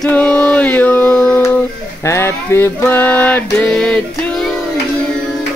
to you. Happy birthday to you.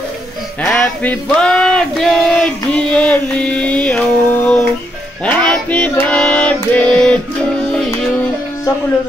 Happy birthday, dear Leo. Happy birthday to you. Só com o né?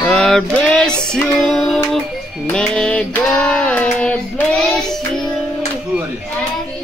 God bless you. May God bless you. Glória.